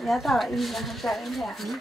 你要倒了，衣服下扔下。嗯。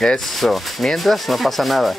Eso, mientras no pasa nada.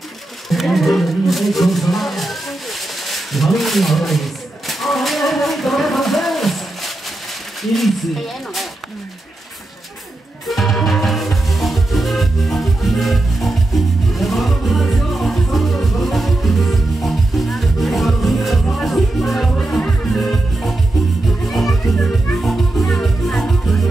그런데 그?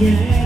Yeah.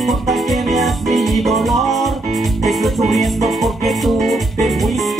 disculpa que me has mi dolor. Estoy sufriendo porque tú te fuiste.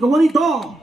我尼通。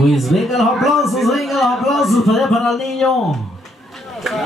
Pues venga los aplausos, venga los aplausos para, para el niño.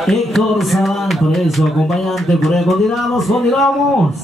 Héctor Sadán, por eso, acompañante, por ahí continuamos, continuamos.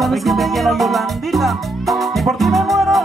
sabes que te quiero Yolandita y por ti me muero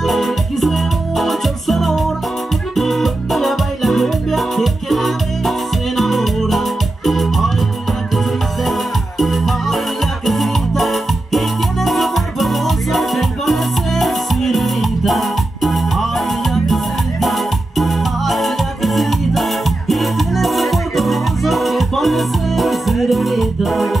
serenidade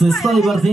se, está divirtiendo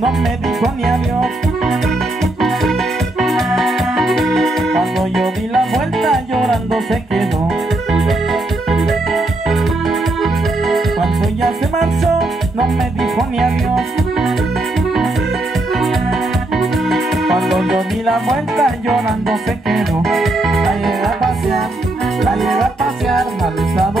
salir a pasear, mal estado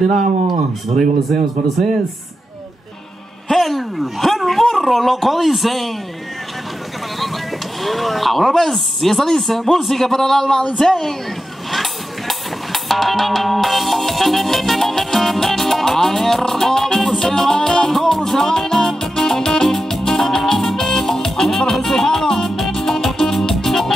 continuamos. Reconocemos para ustedes. El, el burro loco dice. Ahora ves, y esta dice, música para el alma, dice.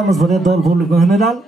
Vamos a invitarlos por allá a todo el público en general.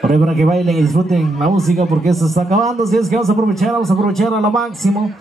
Por ahí para que bailen y disfruten la música porque esto está acabando. Así es que vamos a aprovechar, vamos a aprovechar a lo máximo.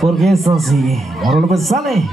Porque esto sigue. Ahora lo pues sale.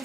이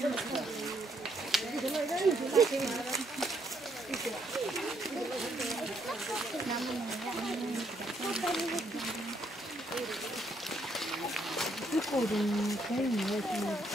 거는제일매력적인것같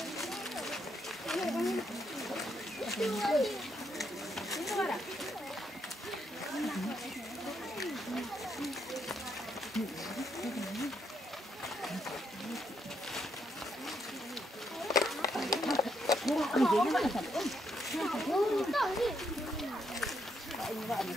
아 요.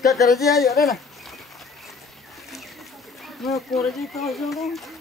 Kak kerja ayo dah lah. Mak kerja tak jangan.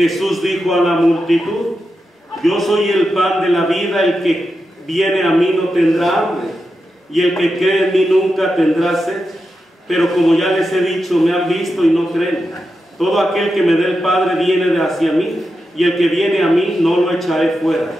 Jesús dijo a la multitud, yo soy el pan de la vida, el que viene a mí no tendrá hambre, y el que cree en mí nunca tendrá sed. Pero como ya les he dicho, me han visto y no creen. Todo aquel que me dé el Padre viene de hacia mí, y el que viene a mí no lo echaré fuera.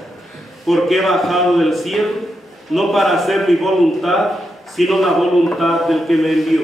Porque he bajado del cielo, no para hacer mi voluntad, sino la voluntad del que me envió.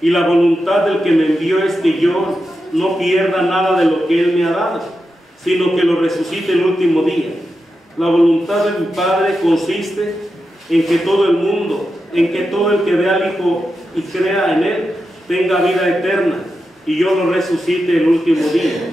Y la voluntad del que me envió es que yo no pierda nada de lo que Él me ha dado, sino que lo resucite el último día. La voluntad de mi Padre consiste en que todo el mundo, en que todo el que vea al Hijo y crea en Él, tenga vida eterna, y yo lo resucite el último día.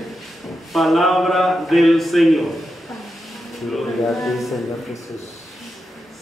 Palabra del Señor. Gloria a ti, Señor Jesús.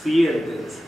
Siéntense.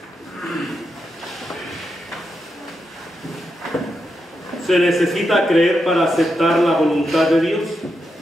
Se necesita creer para aceptar la voluntad de Dios.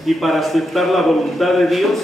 Y para aceptar la voluntad de Dios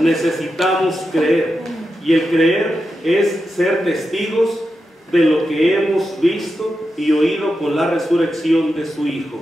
necesitamos creer. Y el creer es ser testigos de lo que hemos visto y oído con la resurrección de su Hijo.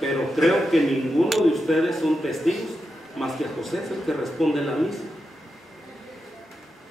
Pero creo que ninguno de ustedes son testigos, más que José, es el que responde la misa.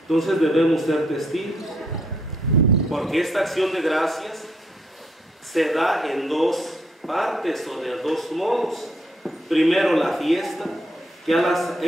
Entonces debemos ser testigos, porque esta acción de gracias se da en dos partes o de dos modos. Primero la fiesta, que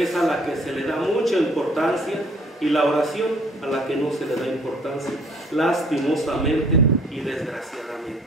es a la que se le da mucha importancia, y la oración a la que no se le da importancia, lastimosamente y desgraciadamente.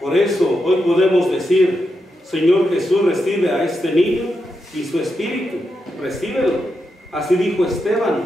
Por eso hoy podemos decir, Señor Jesús recibe a este niño y su espíritu, recíbelo. Así dijo Esteban,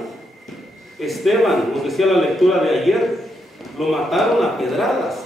Esteban, nos decía la lectura de ayer, lo mataron a pedradas,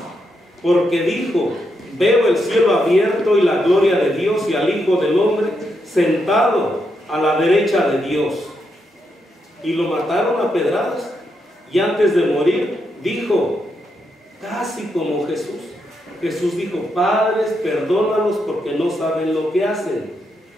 porque dijo, veo el cielo abierto y la gloria de Dios y al Hijo del Hombre sentado a la derecha de Dios. Y lo mataron a pedradas y antes de morir dijo, casi como Jesús, Jesús dijo, padres, perdónalos porque no saben lo que hacen.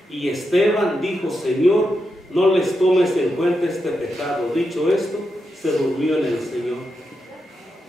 Y Esteban dijo, Señor, no les tomes en cuenta este pecado. Dicho esto, se durmió en el Señor.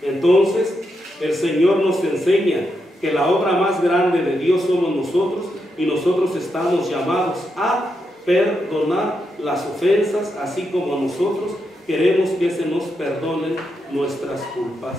Entonces, el Señor nos enseña que la obra más grande de Dios somos nosotros y nosotros estamos llamados a perdonar las ofensas, así como nosotros queremos que se nos perdonen nuestras culpas.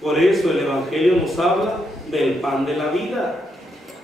Por eso el Evangelio nos habla del pan de la vida.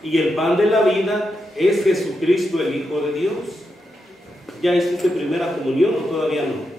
Y el pan de la vida es Jesucristo, el Hijo de Dios. ¿Ya hiciste primera comunión o todavía no?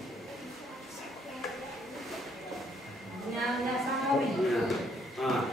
Ah,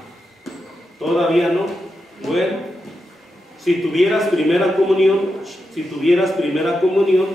todavía no. Bueno, si tuvieras primera comunión, si tuvieras primera comunión,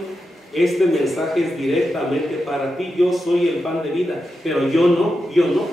este mensaje es directamente para ti. Yo soy el pan de vida, pero yo no, yo no,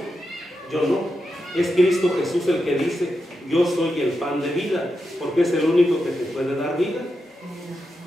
yo no. Es Cristo Jesús el que dice, yo soy el pan de vida, porque es el único que te puede dar vida.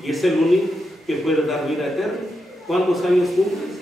Y es el único que puede dar vida eterna. ¿Cuántos años cumples?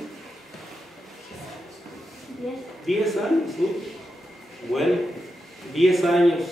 Diez años, ¿no? Bueno, diez años.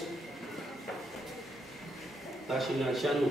Tashinachanu.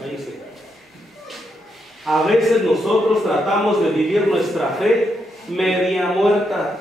Váyase. A veces nosotros tratamos de vivir nuestra fe media muerta.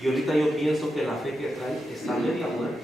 Y ahorita yo pienso que la fe que traen está media muerta.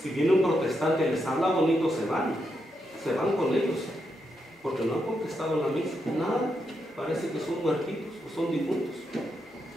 Si viene un protestante y les habla bonito, se van. Se van con ellos. Porque no han conquistado la misa. Nada. Parece que son muertitos o son difuntos.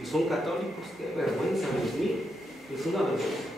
Y son católicos. Qué vergüenza, Dios mío. Es una vergüenza.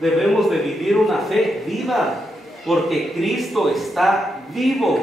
Debemos de vivir una fe viva. Porque Cristo está vivo.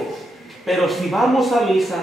Pero si vamos a misa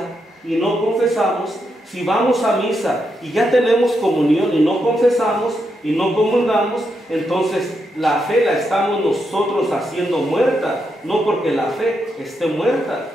y no confesamos, si vamos a misa y ya tenemos comunión y no confesamos y no comulgamos, entonces la fe la estamos nosotros haciendo muerta, no porque la fe esté muerta.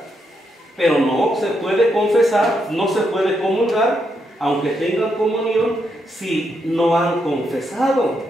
Pero no se puede confesar, no se puede comulgar, aunque tengan comunión, si no han confesado.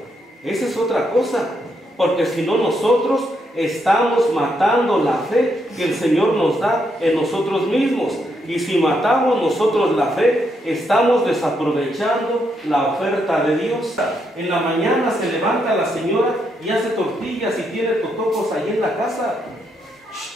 Esa es otra cosa, porque si no nosotros estamos matando la fe que el Señor nos da en nosotros mismos. Y si matamos nosotros la fe, estamos desaprovechando la oferta de Dios. En la mañana se levanta la señora y hace tortillas y tiene totopos ahí en la casa.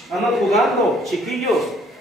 Andan jugando, chiquillos,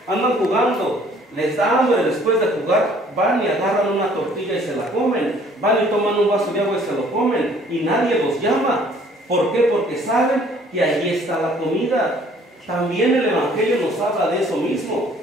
andan jugando. Les da hambre después de jugar, van y agarran una tortilla y se la comen. Van y toman un vaso de agua y se lo comen. Y nadie los llama. ¿Por qué? Porque saben que allí está la comida. También el Evangelio nos habla de eso mismo.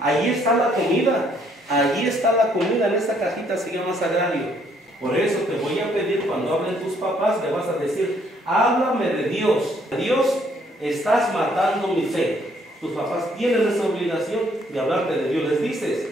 Allí está la comida. Allí está la comida. En esta cajita se llama sagrario. Por eso te voy a pedir cuando hablen tus papás, le vas a decir, háblame de Dios. Dios, estás matando mi fe. Tus papás tienen esa obligación de hablarte de Dios. Les dices,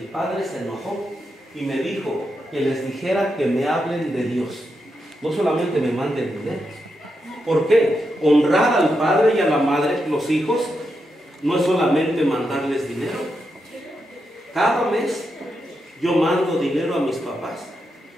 el padre se enojó y me dijo que les dijera que me hablen de Dios. No solamente me manden dinero. ¿Por qué? Honrar al padre y a la madre, los hijos, no es solamente mandarles dinero. Cada mes yo mando dinero a mis papás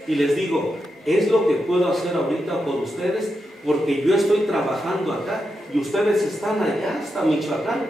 y les digo, es lo que puedo hacer ahorita por ustedes porque yo estoy trabajando acá y ustedes están allá hasta Michoacán.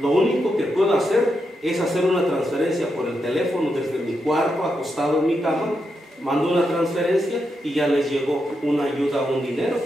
Lo único que puedo hacer es hacer una transferencia por el teléfono desde mi cuarto, acostado en mi cama, mando una transferencia y ya les llegó una ayuda, un dinero.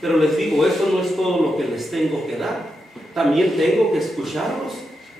Pero les digo, eso no es todo lo que les tengo que dar. También tengo que escucharlos.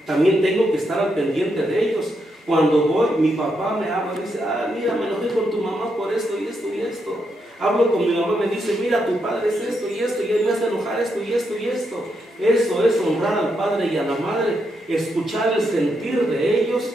También tengo que estar al pendiente de ellos. Cuando voy, mi papá me habla y dice, ah, mira, me enojé con tu mamá por esto y esto y esto. Hablo con mi mamá, me dice, mira, tu padre es esto y esto, y él me hace enojar esto y esto y esto. Eso es honrar al padre y a la madre, escuchar el sentir de ellos,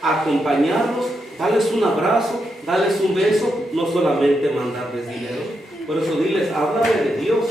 acompañarlos, darles un abrazo, darles un beso, no solamente mandarles dinero. Por eso diles, háblame de Dios,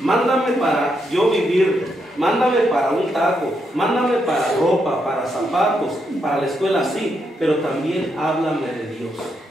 mándame para yo vivir, mándame para un taco, mándame para ropa, para zapatos, para la escuela, sí, pero también háblame de Dios.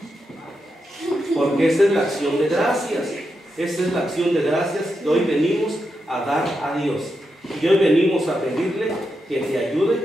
Porque esa es la acción de gracias. Esa es la acción de gracias que hoy venimos a dar a Dios. Y hoy venimos a pedirle que te ayude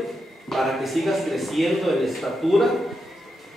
para que sigas creciendo en estatura.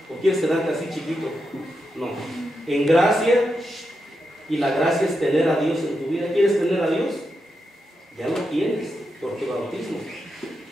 ¿O quieres quedarte así chiquito? No. En gracia. Y la gracia es tener a Dios en tu vida. ¿Quieres tener a Dios? Ya lo tienes por tu bautismo.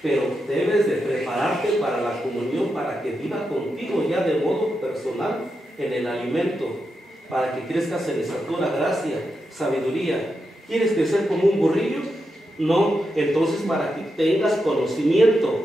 Pero debes de prepararte para la comunión, para que viva contigo ya de modo personal en el alimento, para que crezcas en estatura, gracia, sabiduría. ¿Quieres crecer como un burrillo? No, entonces para que tengas conocimiento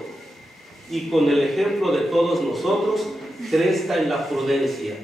y con el ejemplo de todos nosotros, crezca en la prudencia.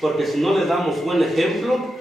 Porque si no le damos buen ejemplo,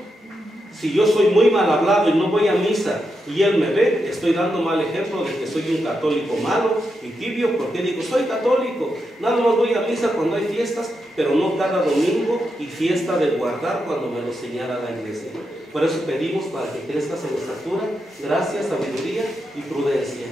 si yo soy muy mal hablado y no voy a misa y él me ve, estoy dando mal ejemplo de que soy un católico malo y tibio, porque digo, soy católico, nada más voy a misa cuando hay fiestas, pero no cada domingo y fiesta de guardar cuando me lo señala la iglesia. Por eso pedimos para que crezcas en estatura, gracia, sabiduría y prudencia.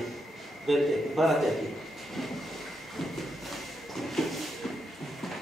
Vente, párate aquí.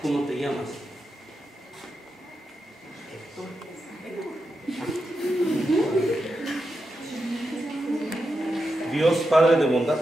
¿Cómo te llamas? Dios Padre de bondad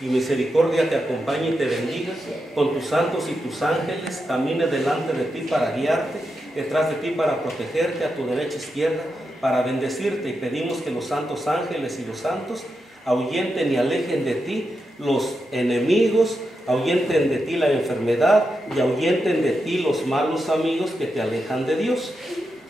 y misericordia te acompañe y te bendiga, con tus santos y tus ángeles camine delante de ti para guiarte, detrás de ti para protegerte, a tu derecha e izquierda para bendecirte y pedimos que los santos ángeles y los santos ahuyenten y alejen de ti los enemigos, ahuyenten de ti la enfermedad y ahuyenten de ti los malos amigos que te alejan de Dios.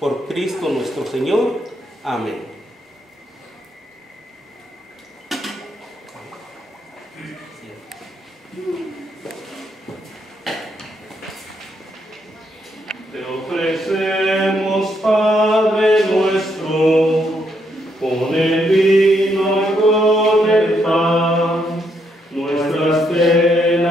Por Cristo nuestro Señor. Amén.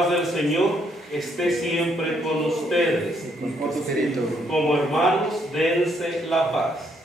paz del Señor esté siempre con ustedes. Como hermanos, dense la paz.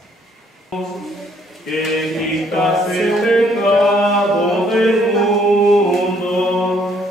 Que quitas el pecado del mundo,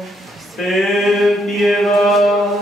ten piedad,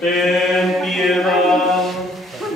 ten piedad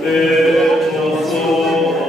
de nosotros.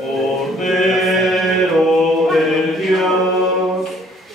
Cordero del Dios,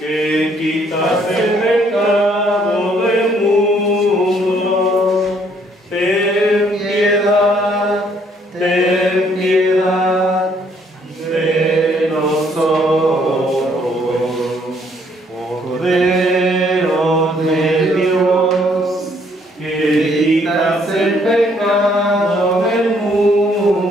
que quitas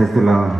de este lado.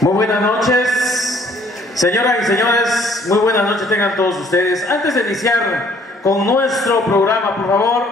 Muy buenas noches, señoras y señores, muy buenas noches tengan todos ustedes. Antes de iniciar con nuestro programa, por favor,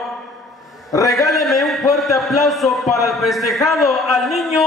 regálenme un fuerte aplauso para el festejado al niño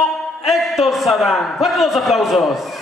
Héctor Sadán. Fuertes aplausos.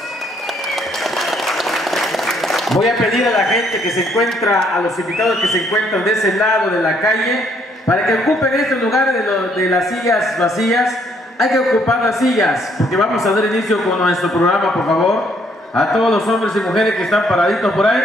Voy a pedir a la gente que se encuentra, a los invitados que se encuentran de ese lado de la calle, para que ocupen estos lugares de, de las sillas vacías. Hay que ocupar las sillas, porque vamos a dar inicio con nuestro programa, por favor. A todos los hombres y mujeres que están paraditos por ahí,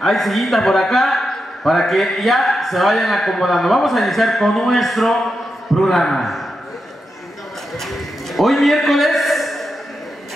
hay sillitas por acá. para que ya se vayan acomodando. Vamos a iniciar con nuestro programa. Hoy miércoles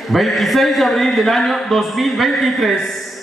26 de abril del año 2023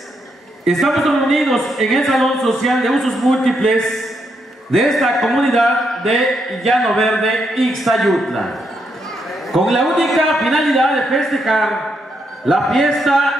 estamos reunidos en el Salón Social de Usos Múltiples de esta comunidad de Llano Verde, Ixtayutla, con la única finalidad de festejar la fiesta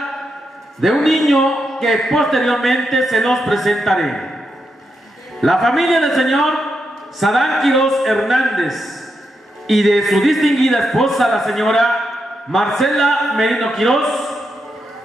de un niño que posteriormente se nos presentaré. La familia del señor Sadán Quiroz Hernández y de su distinguida esposa, la señora Marcela Merino Quiroz,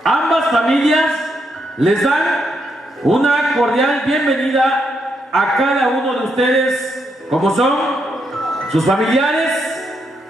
ambas familias les dan una cordial bienvenida a cada uno de ustedes, como son sus familiares,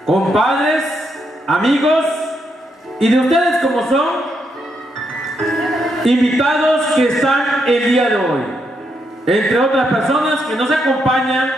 compadres, amigos, y de ustedes como son invitados que están el día de hoy, entre otras personas que nos acompañan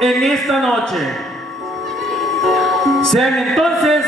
en esta noche. Sean entonces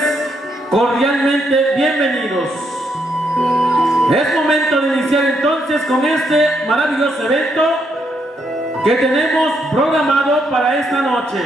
cordialmente bienvenidos. Es momento de iniciar entonces con este maravilloso evento que tenemos programado para esta noche.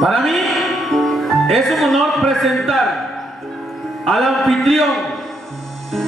Para mí es un honor presentar al anfitrión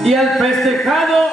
y al festejado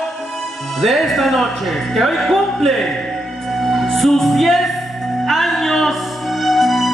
de esta noche, que hoy cumple sus 10 años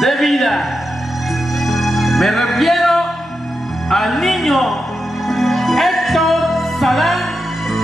de vida. Me refiero al niño Héctor Salán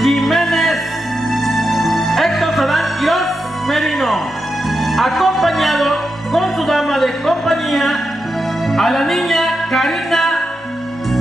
Jiménez Héctor Sadán Dios Merino, acompañado con su dama de compañía a la niña Karina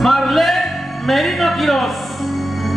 Marlene Merino Quiroz,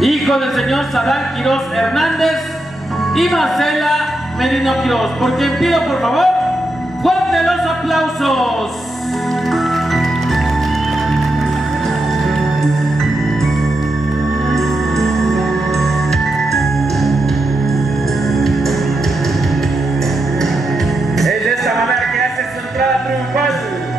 hijo del señor Sadán Quiroz Hernández y Marcela Merino Quiroz. Por quien pido por favor, fuerte los aplausos.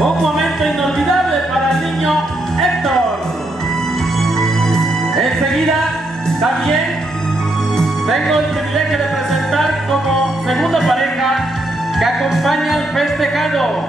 Un momento inolvidable para el niño Héctor. Enseguida también tengo el privilegio de presentar como segunda pareja que acompaña al festejado.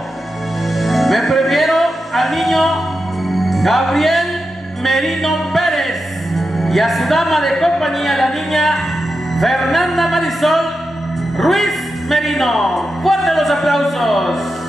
Me prefiero al niño Gabriel Merino Pérez y a su dama de compañía, la niña Fernanda Marisol Ruiz Merino. Fuerte los aplausos.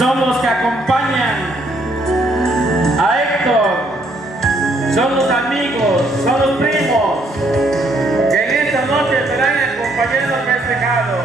Son los que acompañan a Héctor. Son los amigos, son los primos que en esta noche estarán acompañando al festejado.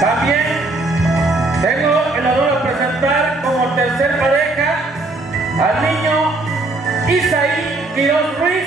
También tengo el honor de presentar como tercer pareja al niño Isaí Quiroz Ruiz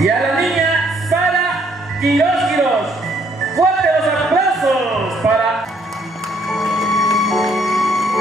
y a la niña Sara Quiroz Quiroz. Fuerte los aplausos para...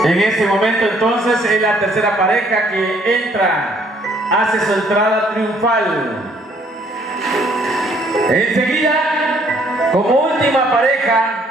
En este momento entonces es la tercera pareja que entra, hace su entrada triunfal. Enseguida, como última pareja,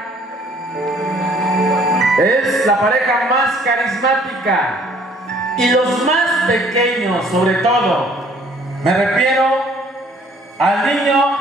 es la pareja más carismática y los más pequeños sobre todo. Me refiero al niño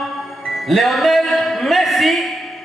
Leonel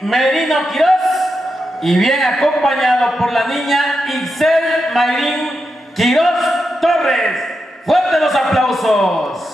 Merino Quiroz y bien acompañado por la niña Ixel Mayrín Quiroz Torres. Fuerte los aplausos.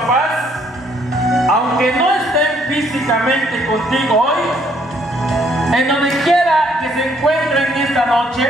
Papás, aunque no estén físicamente contigo hoy, en donde quiera que se encuentren esta noche,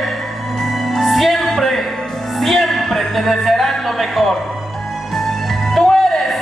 siempre, siempre te desearán lo mejor. Tú eres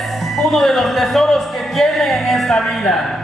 uno de los tesoros que tiene en esta vida.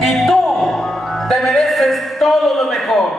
Y tú te mereces todo lo mejor.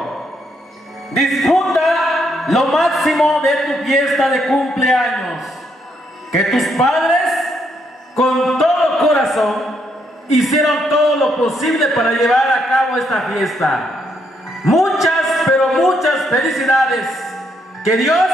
Disfruta lo máximo de tu fiesta de cumpleaños. Que tus padres, con todo corazón, hicieron todo lo posible para llevar a cabo esta fiesta. Muchas, pero muchas felicidades. Que Dios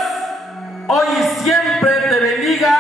hoy y siempre te bendiga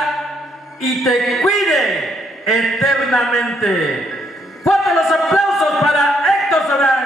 y te cuide eternamente. Fuerte los aplausos para Héctor Során.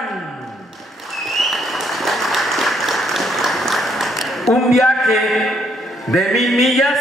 Un viaje de mil millas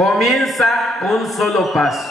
comienza un solo paso.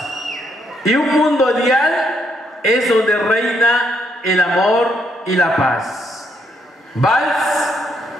Y un mundo ideal es donde reina el amor y la paz. Vals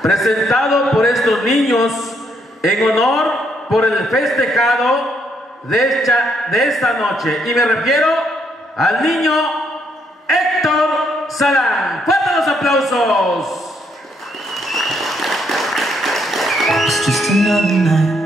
presentado por estos niños en honor por el festejado de esta, de esta noche. Y me refiero al niño Héctor Salán. ¡Fuerte los aplausos! It's just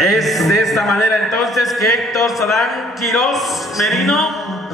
Es de esta manera entonces que Héctor Sadán Quirós Merino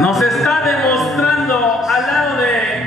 nos está demostrando al lado de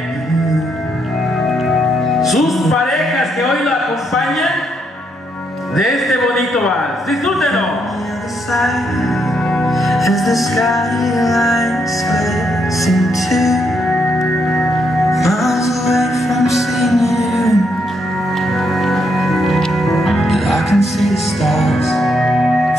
sus parejas que hoy lo acompañan de este bonito vals. Disfrútenlo. Can see the stars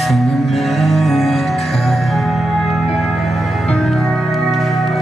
from America.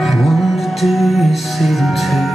I wonder, do you see them too?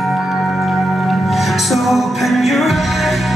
So open your eyes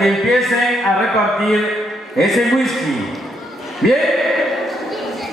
que, empiecen a repartir ese whisky. Bien,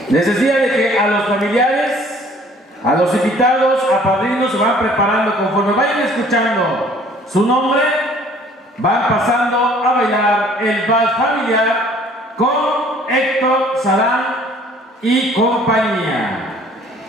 Necesidad de que a los familiares, a los invitados, a padrinos se van preparando conforme vayan escuchando su nombre, van pasando a bailar el vals familiar con Héctor Salán y compañía.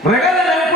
Regálenme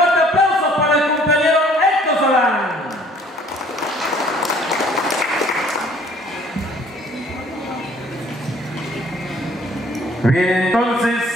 Bien, entonces